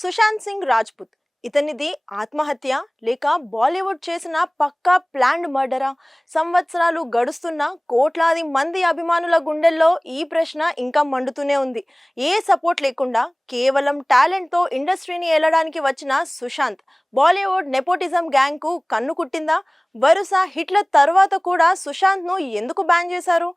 సుశాంత్ సింగ్ రాజ్పుత్. ఇతనిది ఆత్మహత్య లేక బాలీవుడ్ చేసిన పక్కా ప్లాన్డ్ మర్డరా. సంవత్సరాలు గడుస్తున్న కోట్లాది మంది అభిమానుల గుండెల్లో ఈ ప్రశ్న ఇంకా మండుతూనే ఉంది. ఏ సపోర్ట్ లేకుండా కేవలం టాలెంట్తో ఇండస్ట్రీని ఏలడానికి వచ్చిన సుశాంత్ బాలీవుడ్ నెపోటిజం గ్యాంగ్కు కన్ను కుట్టిందా? వరుస హిట్ల తర్వాత కూడా సుశాంత్ను ఎందుకు బ్యాన్ చేశారు?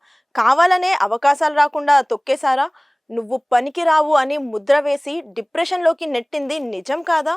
కావాలనే అవకాశాలు రాకుండా తొక్కేశారా? నువ్వు పనికిరావు అని ముద్ర వేసి డిప్రెషన్లోకి నెట్టింది నిజం కాదా?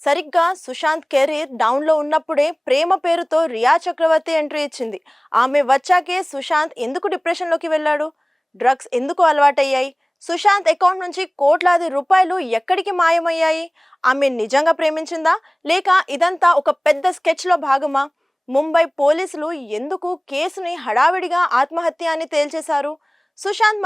సరిగ్గా సుశాంత్ కెరీర్ డౌన్లో ఉన్నప్పుడే ప్రేమ పేరుతో రియా చక్రవర్తి ఎంట్రీ ఇచ్చింది. ఆమె వచ్చాకే సుశాంత్ ఎందుకు డిప్రెషన్లోకి వెళ్ళాడు? డ్రగ్స్ ఎందుకు అలవాటయ్యాయి? సుశాంత్ అకౌంట్ నుంచి కోట్లాది రూపాయలు ఎక్కడికి మాయమయ్యాయి? ఆమె నిజంగా ప్రేమించిందా? లేక ఇదంతా ఒక పెద్ద స్కెచ్లో భాగమా? ముంబై పోలీసులు ఎందుకు కేసుని హడావిడిగా ఆత్మహత్య అని తేల్చేశారు? సుశాంత్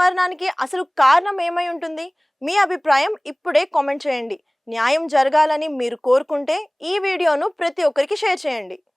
మరణానికి అసలు కారణం ఏమై ఉంటుంది? మీ అభిప్రాయం ఇప్పుడే కామెంట్ చేయండి. న్యాయం జరగాలని మీరు కోరుకుంటే ఈ వీడియోను ప్రతి ఒక్కరికి షేర్ చేయండి.